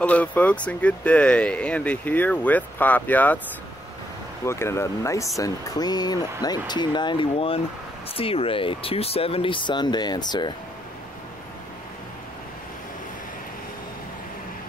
Hello folks and good day. Andy here with Pop Yachts. Looking at a nice and clean 1991 Sea Ray 270 Sundancer.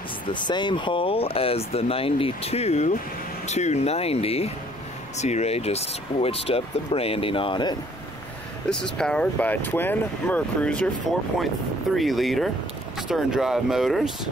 This is the same hull as the 92 290. Sea Ray just switched up the branding on it. This is powered by twin Mercruiser 4.3 liter stern drive motors.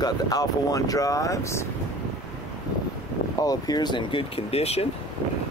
Got the Alpha 1 drives. All appears in good condition.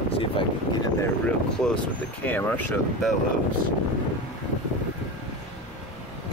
See if I can get in there real close with the camera, show the bellows.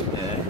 Okay.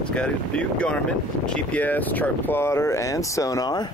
It's got a new Garmin, GPS, chart plotter, and sonar.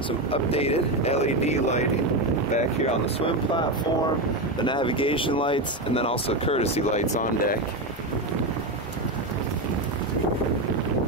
Some updated LED lighting back here on the swim platform, the navigation lights, and then also courtesy lights on deck.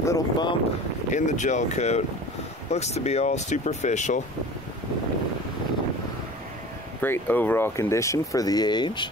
Little bump in the gel coat. Looks to be all superficial. Great overall condition for the age.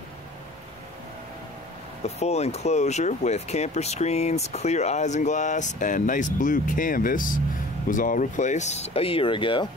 The full enclosure with camper screens, clear isinglass, and nice blue canvas was all replaced a year ago.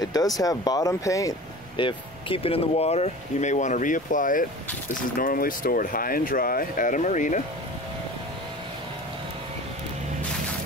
It does have bottom paint. If keep it in the water, you may want to reapply it. This is normally stored high and dry at a marina.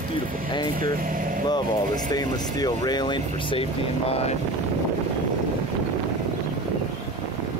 Beautiful anchor. Love all the stainless steel railing for safety in mind.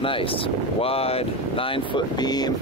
Nice, wide, nine foot beam.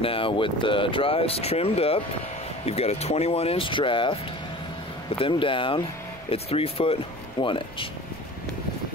Now with the drives trimmed up, you've got a 21 inch draft. With them down, it's three foot one inch.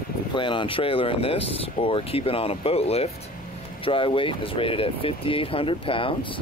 If you plan on trailering this or keeping on a boat lift, dry weight is rated at 5,800 pounds.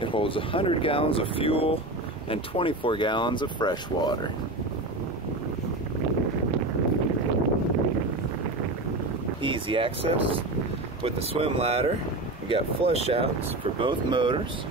It holds 100 gallons of fuel and 24 gallons of fresh water. Easy access with the swim ladder we got flush outs for both motors.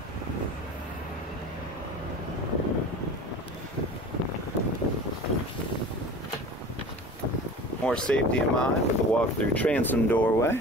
More safety in mind with the walk-through transom doorway.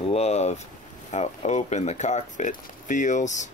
Love how open the cockpit feels.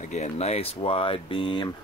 Again, nice wide beam.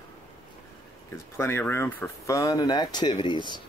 Gives plenty of room for fun and activities.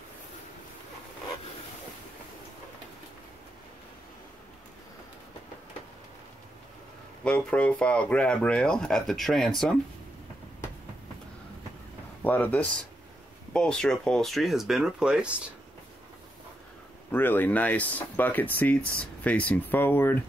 Low profile grab rail at the transom. A lot of this bolster upholstery has been replaced. Really nice bucket seats facing forward.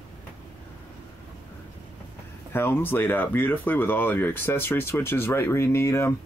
Helms laid out beautifully with all of your accessory switches right where you need them.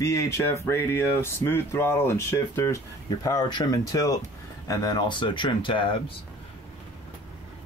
VHF radio, smooth throttle and shifters, your power trim and tilt, and then also trim tabs.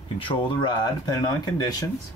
Control the ride depending on conditions.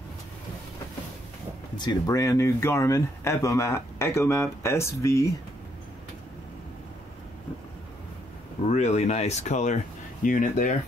You can see the brand new Garmin EchoMap, EchoMap SV. Really nice color unit there.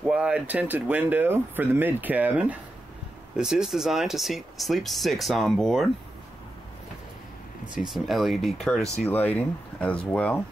Wide tinted window for the mid cabin. This is designed to seat, sleep six on board. You can see some LED courtesy lighting as well.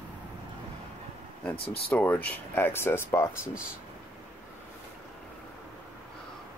And some storage access boxes.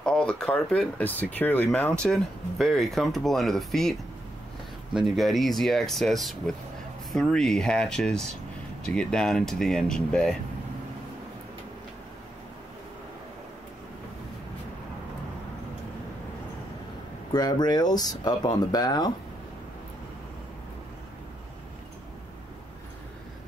All the carpet is securely mounted, very comfortable under the feet. then you've got easy access with three hatches to get down into the engine bay. Grab rails up on the bow.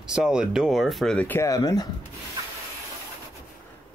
Solid door for the cabin.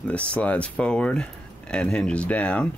This slides forward and hinges down.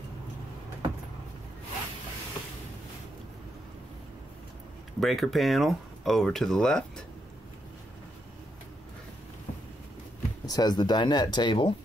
Breaker panel over to the left. This has the dinette table.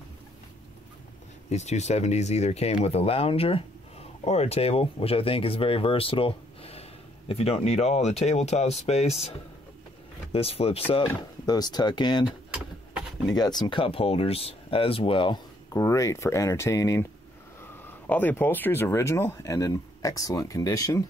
These 270s either came with a lounger or a table, which I think is very versatile. If you don't need all the tabletop space, this flips up, those tuck in, and you got some cup holders as well. Great for entertaining. All the upholstery is original and in excellent condition.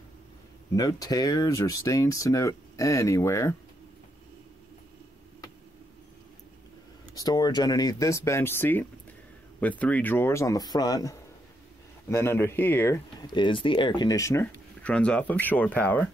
No tears or stains to note anywhere. Storage underneath this bench seat with three drawers on the front. And then under here is the air conditioner, which runs off of shore power.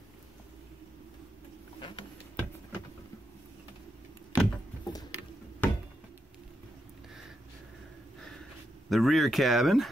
The rear cabin,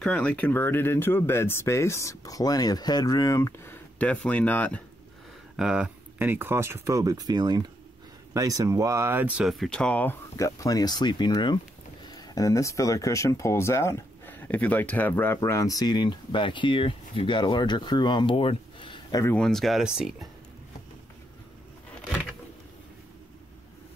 currently converted into a bed space, plenty of headroom, definitely not uh, any claustrophobic feeling. Nice and wide, so if you're tall, got plenty of sleeping room. And then this filler cushion pulls out. If you'd like to have wraparound seating back here, if you've got a larger crew on board, everyone's got a seat.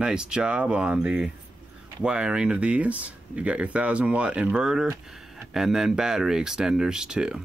Nice job on the wiring of these. You've got your 1000 watt inverter and then battery extenders too.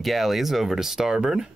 Galleys over to starboard.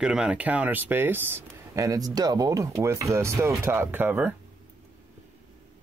Good amount of counter space and it's doubled with the stovetop cover.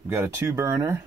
We've got a two burner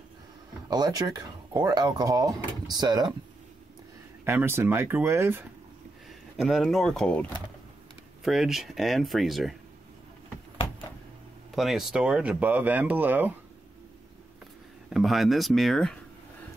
electric or alcohol setup. Emerson microwave and then a Norcold fridge and freezer. Plenty of storage above and below. And behind this mirror,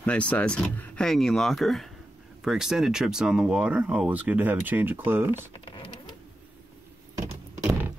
nice size hanging locker for extended trips on the water. Always good to have a change of clothes. And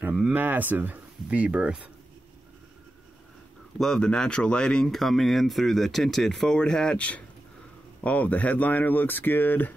a massive V-berth. Love the natural lighting coming in through the tinted forward hatch. All of the headliner looks good.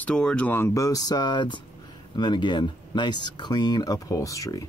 Storage along both sides. And then again, nice clean upholstery.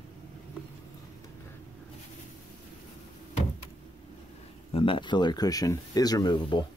And that filler cushion is removable.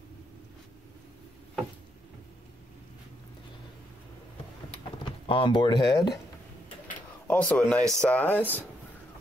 Onboard head. Also a nice size.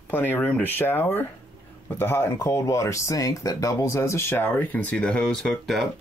Plenty of room to shower. With the hot and cold water sink that doubles as a shower. You can see the hose hooked up.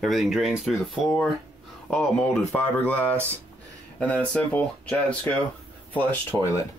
Everything drains through the floor. All molded fiberglass and then a simple Jabsco flush toilet.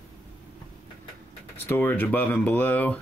Storage above and below,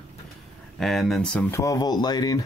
and then some 12 volt lighting.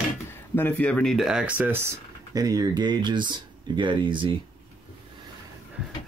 And then if you ever need to access any of your gauges, you got easy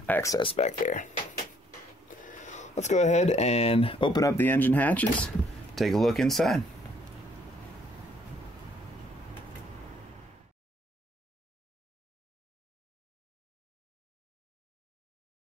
access back there. Let's go ahead and open up the engine hatches, take a look inside.